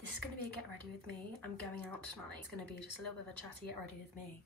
This is going to be a get ready with me. I'm going out tonight. It's going to be just a little bit of a chatty get ready with me.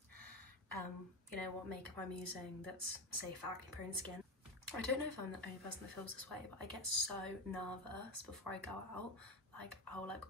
Um, you know what makeup I'm using that's safe for acne prone skin. I don't know if I'm the only person that feels this way, but I get so nervous before I go out. Like I'll like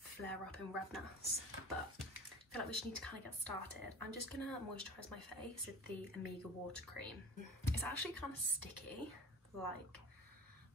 flare up in redness. But I feel like we just need to kind of get started. I'm just gonna moisturise my face with the Omega Water Cream. It's actually kind of sticky, like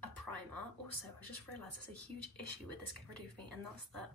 a primer. Also, I just realised there's a huge issue with this Get With Me, and that's that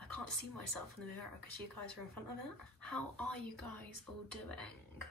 I can't see myself in the mirror because you guys are in front of it. How are you guys all doing?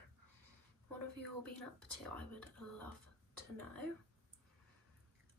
What have you all been up to? I would love to know.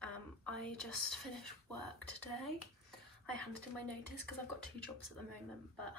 Um, I just finished work today. I handed in my notice because I've got two jobs at the moment, but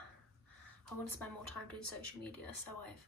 I want to spend more time doing social media, so I've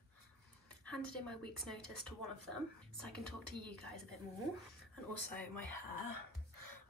handed in my week's notice to one of them so I can talk to you guys a bit more. And also my hair.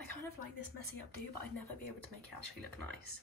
I kind of like this messy updo, but I'd never be able to make it actually look nice.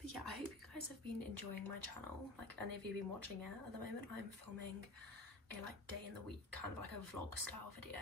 But yeah, I hope you guys have been enjoying my channel. Like any of you been watching it at the moment, I'm filming a like day in the week, kind of like a vlog style video.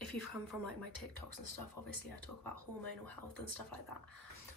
If you've come from like my TikToks and stuff, obviously I talk about hormonal health and stuff like that.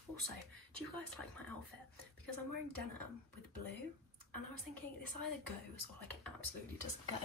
Also, do you guys like my outfit? Because I'm wearing denim with blue and I was thinking this either goes or like it absolutely doesn't go. I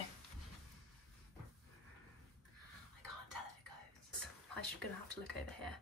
can't tell if it goes. I'm gonna have to look over here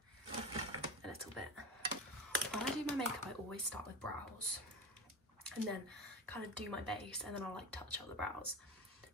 a little bit. When I do my makeup, I always start with brows and then kind of do my base and then I'll like touch up the brows.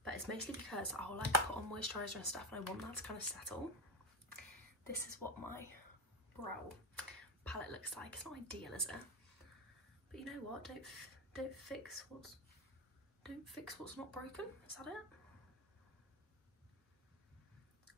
But it's mostly because I'll like put on moisturiser and stuff and I want that to kind of settle. This is what my brow palette looks like. It's not ideal, is it? But you know what? Don't don't fix what's don't fix what's not broken. Is that it?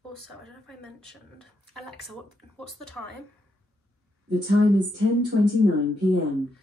Also, I don't know if I mentioned Alexa. What what's the time? The time is 10:29 p.m.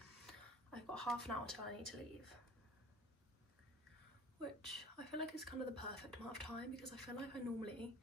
I've got half an hour till I need to leave. Which I feel like is kind of the perfect amount of time because I feel like I normally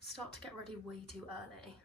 start to get ready way too early.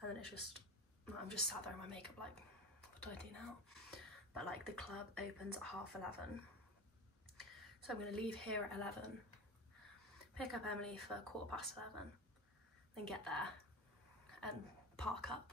And then it's just, I'm just sat there in my makeup like, what do I do now? But like the club opens at half 11. So I'm going to leave here at 11, pick up Emily for quarter past 11, then get there and park up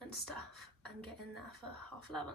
and stuff and get in there for half 11.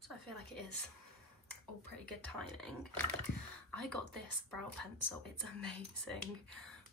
So I feel like it is all pretty good timing. I got this brow pencil, it's amazing,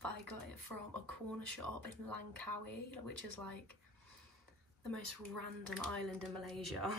but I got it from a corner shop in Langkawi, which is like the most random island in Malaysia.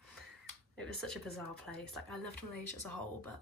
it was such a bizarre place. Like I loved Malaysia as a whole, but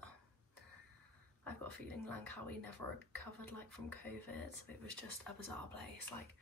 I've got a feeling Langkawi never recovered like from COVID. So it was just a bizarre place. Like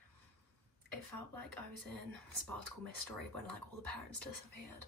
it felt like I was in Sparkle Mystery when like all the parents disappeared.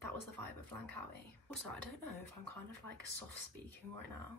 That was the vibe of Langkawi. Also, I don't know if I'm kind of like soft speaking right now.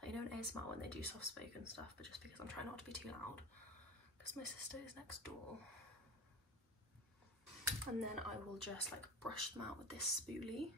Like, you know in ASMR when they do soft spoken stuff, but just because I'm trying not to be too loud. Because my sister is next door. And then I will just like brush them out with this spoolie.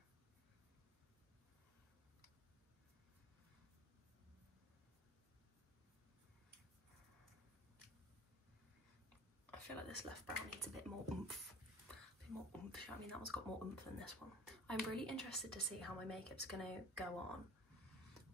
Feel like this left brow needs a bit more oomph. A bit more oomph, I mean that one's got more oomph than this one. I'm really interested to see how my makeup's gonna go on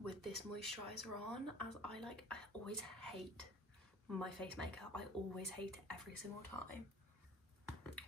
with this moisturiser on as I like I always hate my face makeup. I always hate it every single time.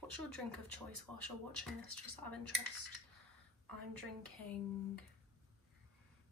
What's your drink of choice whilst you're watching this just out of interest? I'm drinking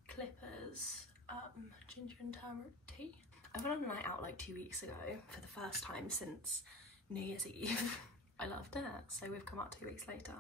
Clippers um, ginger and turmeric tea. I went on a night out like two weeks ago for the first time since New Year's Eve. I loved it. So we've come out two weeks later.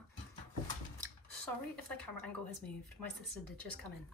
Sorry if the camera angle has moved. My sister did just come in.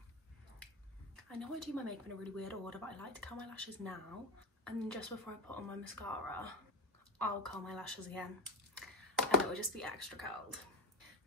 I know I do my makeup in a really weird order, but I like to curl my lashes now. And just before I put on my mascara, I'll curl my lashes again. And it will just be extra curled.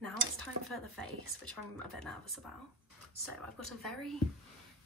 Now it's time for the face, which I'm a bit nervous about. So I've got a very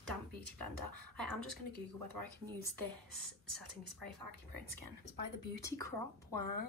damp beauty blender. I am just going to Google whether I can use this setting spray for acne prone skin. It's by the Beauty Crop. Wow.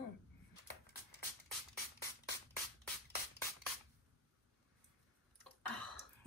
Oh,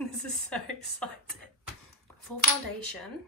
this is so exciting. For foundation,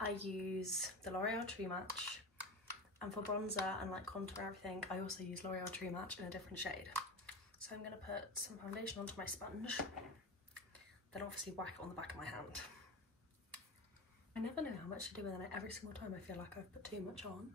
I use the L'Oreal True Match. And for bronzer and like contour everything, I also use L'Oreal True Match in a different shade. So I'm going to put some foundation onto my sponge, then obviously whack it on the back of my hand. I never know how much to do and then every single time I feel like I've put too much on.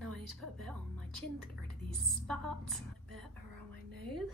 Now I need to put a bit on my chin to get rid of these spots, a bit around my nose.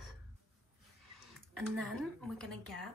And then we're gonna get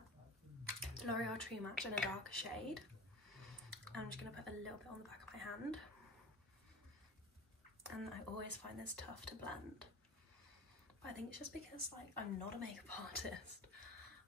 the L'Oreal True Match in a darker shade. I'm just gonna put a little bit on the back of my hand. And I always find this tough to blend. But I think it's just because like I'm not a makeup artist.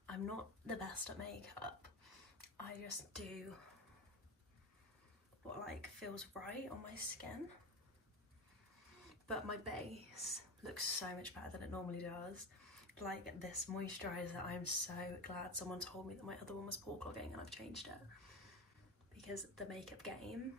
I'm not the best at makeup. I just do what like feels right on my skin. But my base looks so much better than it normally does. Like this moisturiser, I'm so glad someone told me that my other one was pore clogging and I've changed it. Because the makeup game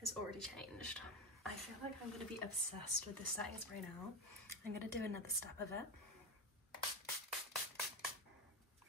has already changed. I feel like I'm going to be obsessed with this setting spray now. I'm going to do another step of it.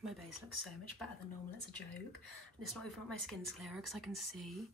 My base looks so much better than normal, it's a joke. And it's not even like my skin's clearer because I can see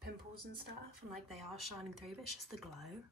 pimples and stuff and like they are shining through, but it's just the glow.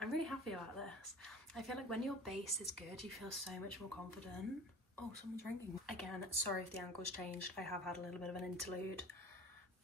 I'm really happy about this. I feel like when your base is good, you feel so much more confident. Oh, someone's ringing. Again, sorry if the angle's changed. I have had a little bit of an interlude.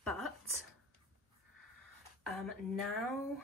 But um, now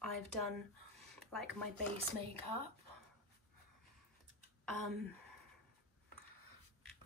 I've done like my base makeup. Um,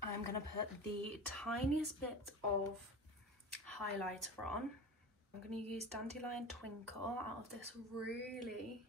I'm gonna put the tiniest bit of highlighter on. I'm gonna use Dandelion Twinkle out of this really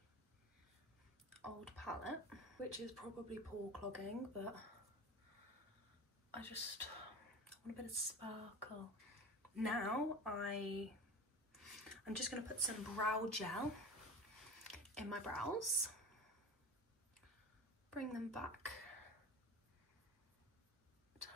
old palette, which is probably pore clogging, but I just want a bit of sparkle. Now I, I'm just gonna put some brow gel in my brows, bring them back to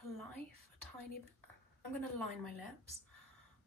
life a tiny bit. I'm gonna line my lips.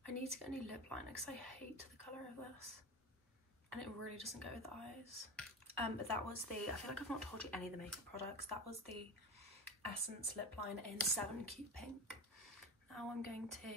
I need to get a new lip liner because I hate the colour of this. And it really doesn't go with the eyes. Um, but that was the, I feel like I've not told you any of the makeup products. That was the Essence lip liner in 7 Cute Pink. Now I'm going to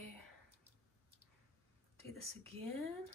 do this again.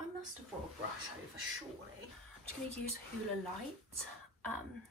I must have brought a brush over, surely. I'm just going to use Hoola Lite um,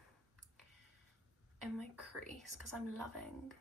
in my crease because I'm loving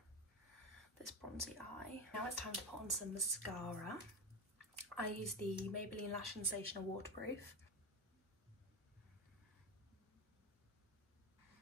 this bronzy eye. Now it's time to put on some mascara. I use the Maybelline Lash Sensational Waterproof.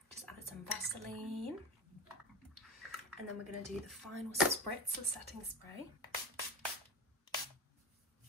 Just added some Vaseline. And then we're going to do the final spritz of setting spray.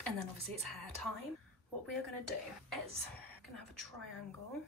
And then obviously it's hair time. What we are going to do is going to have a triangle.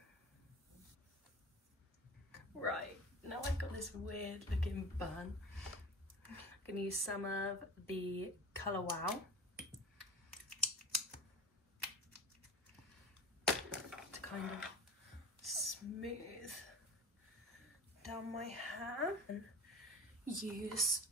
Right, now I've got this weird looking bun. I'm to use some of the Colour Wow. To kind of smooth down my hair and use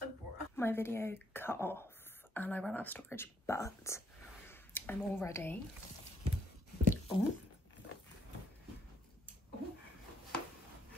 a brush. My video cut off and I ran out of storage, but I'm all ready. Ooh.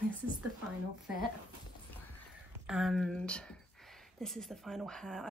This is the final fit and this is the final hair.